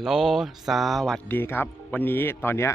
ฮัลโหล สวัสดีครับ วันนี้ตอนเนี้ย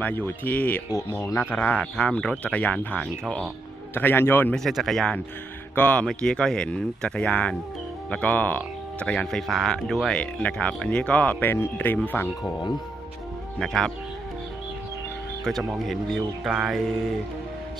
มาอยู่ที่อุโมงค์นาคราชห้ามรถจักรยานผ่านเข้าออก จักรยานยนต์ไม่ใช่จักรยาน ก็เมื่อกี้ก็เห็นจักรยาน แล้วก็จักรยานไฟฟ้าด้วยนะครับ อันนี้ก็เป็นริมฝั่งโขงนะครับ ก็จะมองเห็นวิวไกล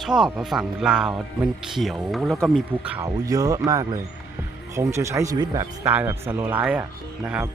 ชอบฝั่งลาวมันเขียวแล้วก็มีภูเขาเยอะมากเลย คงจะใช้ชีวิตแบบสไตล์แบบสโลไลฟ์อะนะครับ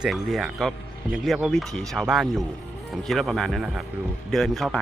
เจ๋งดีอะก็ยังเรียกว่าวิถีชาวบ้านอยู่ ผมคิดว่าประมาณนั้นนะครับดูเดินเข้าไป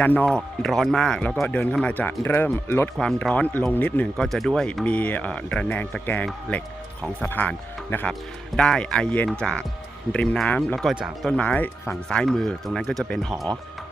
ด้านนอกร้อนมาก แล้วก็เดินเข้ามาจะเริ่มลดความร้อนลงนิดหนึ่งก็จะด้วยมีระแนงตะแกรงเหล็กของสะพานนะครับ ได้ไอเย็นจากริมน้ำแล้วก็จากต้นไม้ฝั่งซ้ายมือ ตรงนั้นก็จะเป็นหอ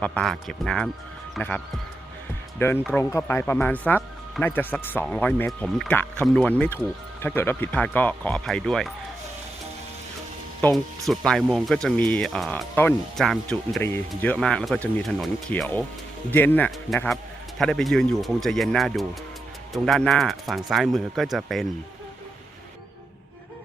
ประปาเก็บน้ำนะครับ เดินตรงเข้าไปประมาณสักน่าจะสัก 200 เมตร ผมกะคำนวณไม่ถูก ถ้าเกิดว่าผิดพลาดก็ขออภัยด้วย ตรงสุดปลายมงก็จะมีต้นจามจุรีเยอะมาก แล้วก็จะมีถนนเขียวเย็นน่ะนะครับ ถ้าได้ไปยืนอยู่คงจะเย็นหน้าดู ตรงด้านหน้าฝั่งซ้ายมือก็จะเป็น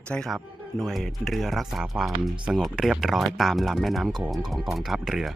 ใช่ครับหน่วยเรือรักษาความสงบเรียบร้อยตามลำแม่น้ำโขงของกองทัพเรือ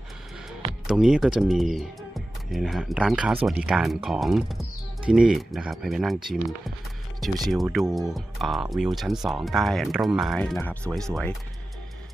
ตรงนี้ก็จะมีนะฮะร้านค้าสวัสดิการของที่นี่นะครับให้ไปนั่งชิม ชิวๆดูวิวชั้น 2 ใต้ร่มไม้นะครับ สวย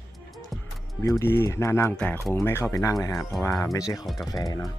ๆ วิวดี น่านั่งแต่คงไม่เข้าไปนั่งเลยฮะ เพราะว่าไม่ใช่คอกาแฟเนาะ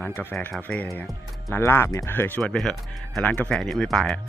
ร้านกาแฟคาเฟ่อะไรเงี้ยร้านลาบเนี่ยเออชวนไปเถอะร้านกาแฟเนี่ยไม่ไปอะ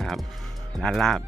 นะครับร้านลาบ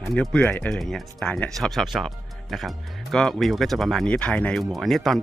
ร้านเนื้อเปื่อยเออเงี้ยสไตล์เนี้ยชอบชอบชอบนะครับก็วิวก็จะประมาณนี้ภายในอุโมงค์อันนี้ตอน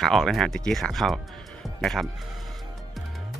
ขาออกแล้วนะฮะตะกี้ขาเข้านะครับ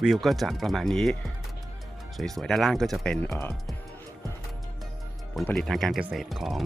วิวก็จะประมาณนี้ สวยๆ ด้านล่างก็จะเป็นผลผลิตทางการเกษตรของ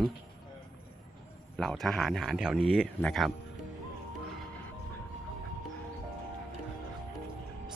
เหล่าทหารหารแถวนี้นะครับ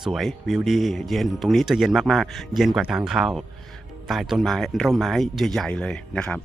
สวยวิวดี เย็นตรงนี้จะเย็นมากๆ เย็นกว่าทางเข้าใต้ต้นไม้ร่มไม้ใหญ่ ๆ เลยนะครับ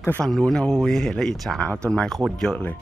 แต่ฝั่งนู้นเอาเห็นแล้วอิจฉาต้นไม้โคตรเยอะเลย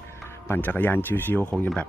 ปั่นจักรยานชิวๆคงจะแบบ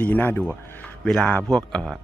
ดีน่าดู เวลาพวกเอ่อ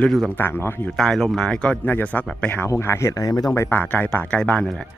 ฤดูต่างๆเนาะอยู่ใต้ร่มไม้ก็น่าจะซักแบบไปหาหงหาเห็ดอะไรไม่ต้องไปป่าไกลป่าใกล้บ้านนั่นแหละ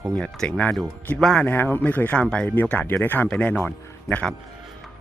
คงเนี่ยเจ๋งน่าดู คิดว่านะฮะไม่เคยข้ามไปมีโอกาสเดี๋ยวได้ข้ามไปแน่นอนนะครับ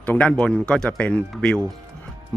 ตรงด้านบนก็จะเป็นวิว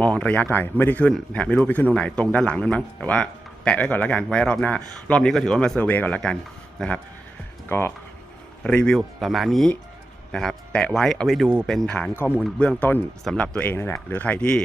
มองระยะไกลไม่ได้ขึ้นนะไม่รู้ไปขึ้นตรงไหนตรงด้านหลังนั่นมั้งแต่ว่าแปะไว้ก่อนแล้วกันไว้รอบหน้า รอบนี้ก็ถือว่ามาเซอร์เวยก่อนแล้วกันนะครับ ก็รีวิวประมาณนี้นะครับแปะไว้เอาไว้ดูเป็นฐานข้อมูลเบื้องต้นสำหรับตัวเองนั่นแหละหรือใครที่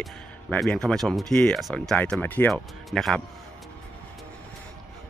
แวะเวียนเข้ามาชมที่สนใจจะมาเที่ยวนะครับ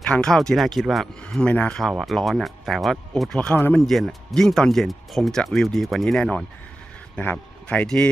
ทางเข้าที่น่าคิดว่าไม่น่าเข้าอะร้อนอะ แต่ว่าโอ้พอเข้าแล้วมันเย็นอะยิ่งตอนเย็นคงจะวิวดีกว่านี้แน่นอนนะครับ ใครที่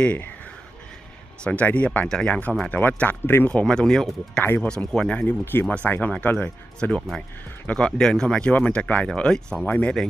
สนใจที่จะปั่นจักรยานเข้ามา แต่ว่าจากริมโขงมาตรงนี้โอ้โหไกลพอสมควรนะอันนี้ผมขี่มอเตอร์ไซค์เข้ามาก็เลยสะดวกหน่อย แล้วก็เดินเข้ามาคิดว่ามันจะไกลแต่ว่าเอ้ย200 เมตรเอง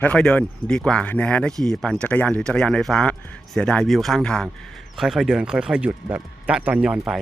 ค่อยๆเดินดีกว่านะฮะถ้าขี่ปั่นจักรยานหรือจักรยานไฟฟ้า เสียดายวิวข้างทาง ค่อยๆเดิน ค่อย ๆ หยุดแบบตะตอนยอนไป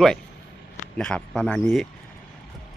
ด้วยนะครับ ประมาณนี้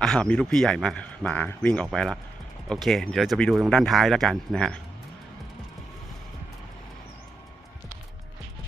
อ่ามีลูกพี่ใหญ่มาหมาวิ่งออกไปแล้วโอเค เดี๋ยวจะไปดูตรงด้านท้ายแล้วกันนะฮะ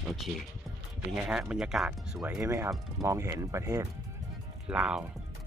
โอเค เป็นไงฮะ บรรยากาศสวยใช่ไหมครับ มองเห็นประเทศลาว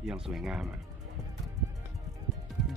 ยังสวยงามอะ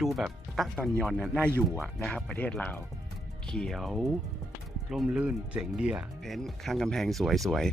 ดูแบบตักตอนยอนเนี่ยน่าอยู่อะนะครับ ประเทศลาว เขียว ร่มรื่นเจ๋งเดีอะเพ้นข้างกำแพงสวยสวย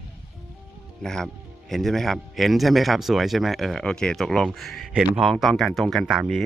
ๆนะครับ เห็นใช่ไหมครับ เห็นใช่ไหมครับ สวยใช่ไหมเออโอเค ตกลงเห็นพ้องต้องกันตรงกันตามนี้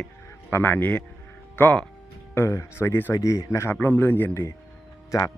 ประมาณนี้ ก็เออสวยดีสวยดีนะครับ ร่มรื่นเย็นดี จาก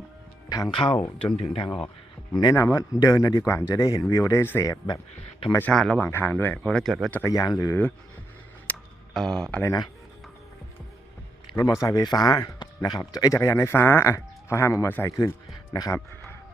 ทางเข้าจนถึงทางออกผมแนะนำว่าเดินนะดีกว่าจะได้เห็นวิวได้เสพแบบธรรมชาติระหว่างทางด้วย เพราะถ้าเกิดว่าจักรยานหรือ เอ่ออะไรนะ รถมอเตอร์ไซค์ไฟฟ้านะครับไอจักรยานไฟฟ้าอะเขาห้ามมอเตอร์ไซค์ขึ้นนะครับ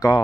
ก็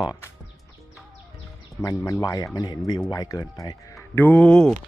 มันมันไวอะมันเห็นวิวไวเกินไป ดู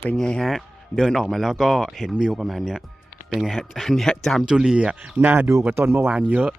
เป็นไงฮะ เดินออกมาแล้วก็เห็นวิวประมาณเนี้ยเป็นไงฮะอันเนี้ยจามจุลีอะน่าดูกว่าต้นเมื่อวานเยอะ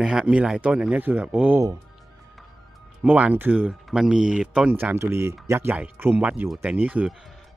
นะฮะมีหลายต้นอันเนี้ยคือแบบโอ้เมื่อวานคือมันมีต้นจามจุลียักษ์ใหญ่ คลุมวัดอยู่ แต่นี่คือ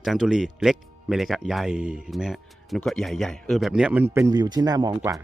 จามจุลีเล็กไม่เล็กอะใหญ่เห็นไหมฮะ แล้วก็ใหญ่ๆเออแบบเนี้ยมันเป็นวิวที่น่ามองกว่า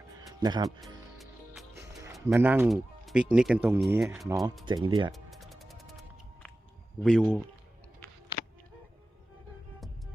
นะครับ มานั่งปิกนิกกันตรงนี้เนาะเจ๋งเดีอะวิว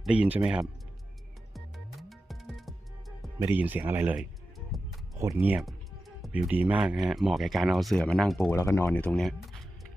ได้ยินใช่ไหมครับ ไม่ได้ยินเสียงอะไรเลยโคตรเงียบวิวดีมากฮะเหมาะแก่การเอาเสื่อมานั่งปูแล้วก็นอนอยู่ตรงเนี้ย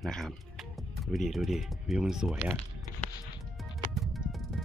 นะครับ ดูดิดูดิวิวมันสวยอะ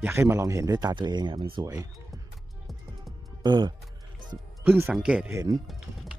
อยากให้มาลองเห็นด้วยตาตัวเองอะมันสวย ออ เพิ่งสังเกตเห็น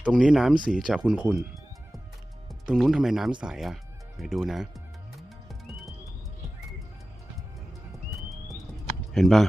ตรงนี้น้ำสีจะขุ่นๆ ตรงนู้นทำไมน้ำใสอะไหนดูนะ เห็นปะ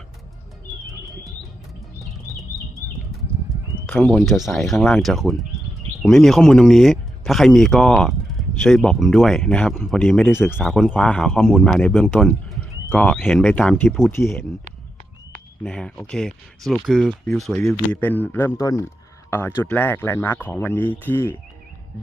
ข้างบนจะใส ข้างล่างจะขุ่น ผมไม่มีข้อมูลตรงนี้ ถ้าใครมีก็ช่วยบอกผมด้วยนะครับ พอดีไม่ได้ศึกษาค้นคว้าหาข้อมูลมาในเบื้องต้น ก็เห็นไปตามที่พูดที่เห็น นะฮะโอเค สรุปคือวิวสวยวิวดี เป็นเริ่มต้นจุดแรกแลนด์มาร์คของวันนี้ที่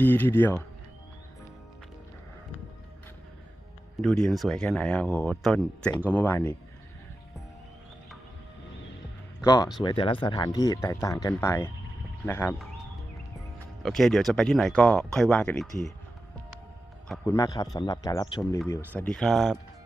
ดีทีเดียว ดูดีมันสวยแค่ไหนอะโอ้โหต้นเจ๋งกว่าเมื่อวานอีกก็สวยแต่ละสถานที่แตกต่างกันไปนะครับ โอเค เดี๋ยวจะไปที่ไหนก็ค่อยว่ากันอีกที ขอบคุณมากครับสำหรับการรับชมรีวิว สวัสดีครับ